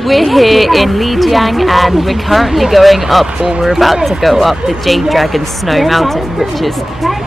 we're here in Lijiang and we're currently going up or we're about to go up the Jade Dragon Snow Mountain which is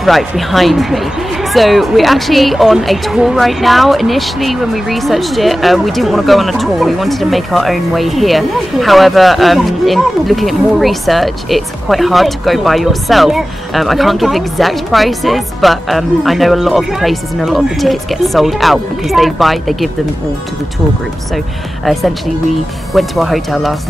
right behind me. So we're actually on a tour right now. Initially when we researched it uh, we didn't want to go on a tour, we wanted to make our own way here. However um, in looking at more research it's quite hard to go by yourself. Um, I can't give exact prices but um, I know a lot of the places and a lot of the tickets get sold out because they buy they give them all to the tour group. So uh, essentially we went to our hotel last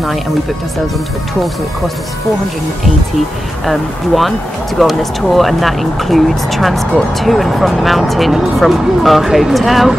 night and we booked ourselves onto a tour so it cost us 480 um, yuan to go on this tour and that includes transport to and from the mountain from our hotel.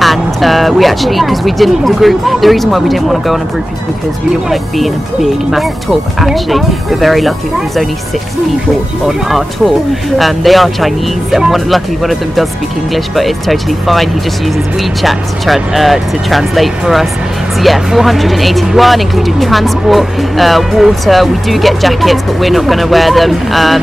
And uh, we actually because we didn't the group the reason why we didn't want to go on a group is because we didn't want to be in a big massive tour but actually we're very lucky that there's only six people on our tour. Um, they are Chinese and one, luckily one of them does speak English but it's totally fine. He just uses WeChat to, tra uh, to translate for us so yeah 480 yuan including transport uh, water. We do get jackets but we're not going to wear them um,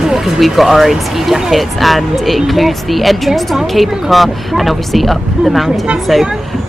because we've got our own ski jackets and it includes the entrance to the cable car and obviously up the mountain. So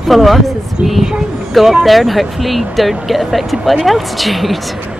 follow us as we go up there and hopefully don't get affected by the altitude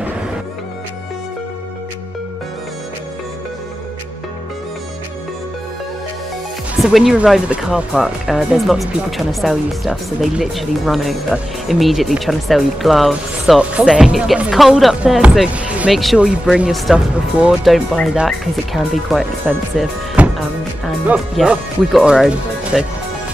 So when you arrive at the car park, uh, there's lots of people trying to sell you stuff. So they literally run over immediately trying to sell you gloves, socks, saying it gets cold up there. So make sure you bring your stuff before. Don't buy that because it can be quite expensive. Um, and yeah, we've got our own. So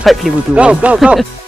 hopefully we'll be warm. Go, go,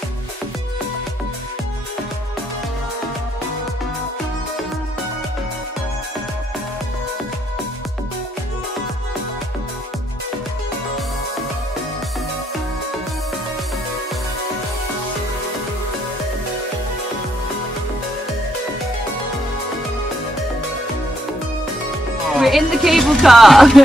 We're in the cable car.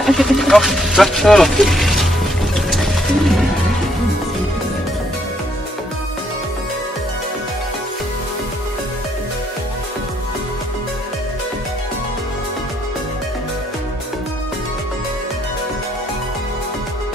Oh,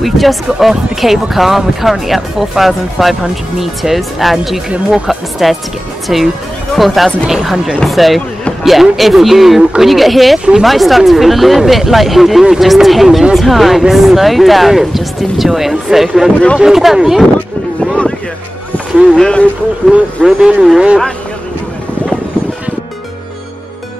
We've just got off the cable car and we're currently at 4,500 metres and you can walk up the stairs to get to 4,800 so yeah, if you when you get here, you might start to feel a little bit lightheaded, but just take your time, slow down, and just enjoy it. So look at that view.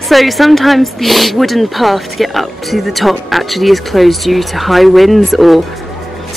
So sometimes the wooden path to get up to the top actually is closed due to high winds or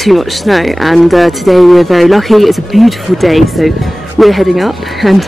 too much snow and uh, today we're very lucky. It's a beautiful day so we're heading up and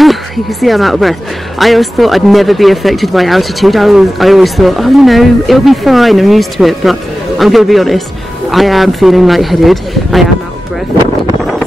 you can see I'm out of breath. I always thought I'd never be affected by altitude. I always, I always thought oh you know it'll be fine I'm used to it but I'm gonna be honest I am feeling lightheaded. I am out of breath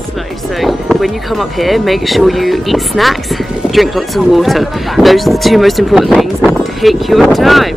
slow. So when you come up here make sure you eat snacks drink lots of water. Those are the two most important things and take your time.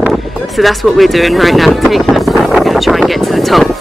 So that's what we're doing right now. Take our time we're going to try and get to the top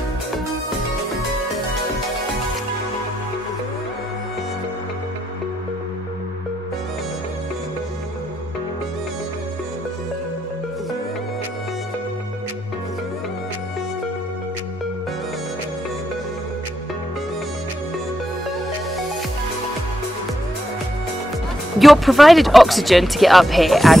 you're provided oxygen to get up here and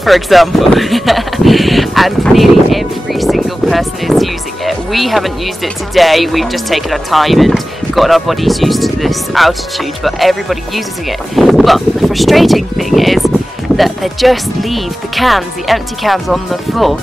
for example and nearly every single person is using it. We haven't used it today. We've just taken our time and gotten our bodies used to this altitude but everybody uses it. But the frustrating thing is that they just leave the cans the empty cans on the floor.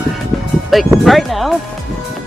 Like right now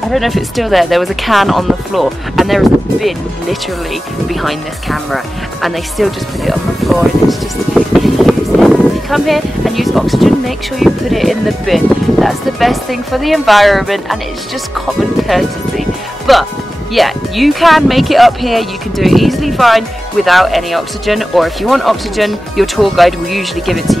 I don't know if it's still there, there was a can on the floor and there is a bin literally behind this camera and they still just put it on the floor and it's just, if you come here and use oxygen, make sure you put it in the bin. That's the best thing for the environment and it's just common courtesy. But yeah, you can make it up here, you can do it easily fine without any oxygen, or if you want oxygen, your tour guide will usually give it to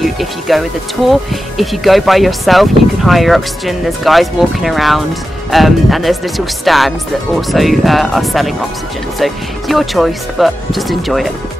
you if you go with a tour. If you go by yourself, you can hire oxygen, there's guys walking around, um, and there's little stands that also uh, are selling oxygen. So it's your choice, but just enjoy it.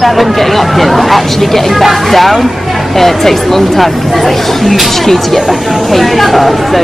That long getting up here, but actually getting back down uh, takes a long time because there's a huge queue to get back in the cable car. So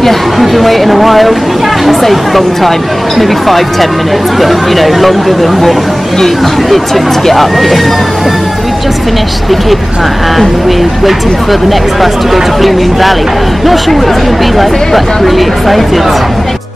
yeah, we've been waiting a while. I say long time, maybe five, ten minutes, but you know, longer than what you, it took to get up here. we've just finished the cable car and we're waiting for the next bus to go to Blue Moon Valley. Not sure what it's going to be like, but really excited.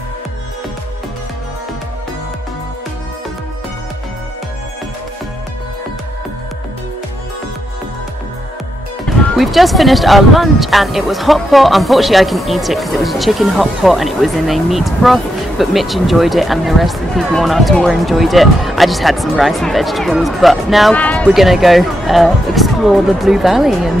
We've just finished our lunch and it was hot pot. Unfortunately I couldn't eat it because it was a chicken hot pot and it was in a meat broth but Mitch enjoyed it and the rest of the people on our tour enjoyed it. I just had some rice and vegetables but now we're to go uh, explore the Blue Valley and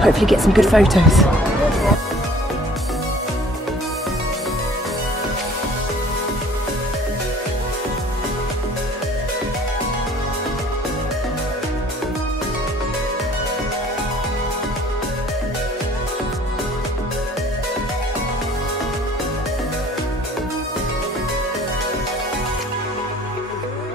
hopefully get some good photos.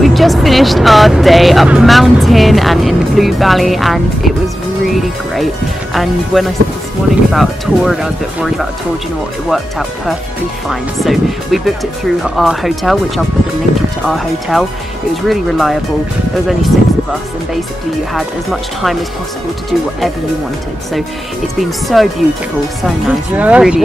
We've just finished our day up the mountain and in the Blue Valley and it was really great and when I said this morning about a tour and I was a bit worried about a tour, do you know what, it worked out perfectly fine. So we booked it through our hotel, which I'll put the link into our hotel. It was really reliable, there was only six of us and basically you had as much time as possible to do whatever you wanted. So it's been so beautiful, so nice, I really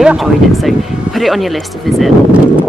enjoyed it. So put it on your list to visit.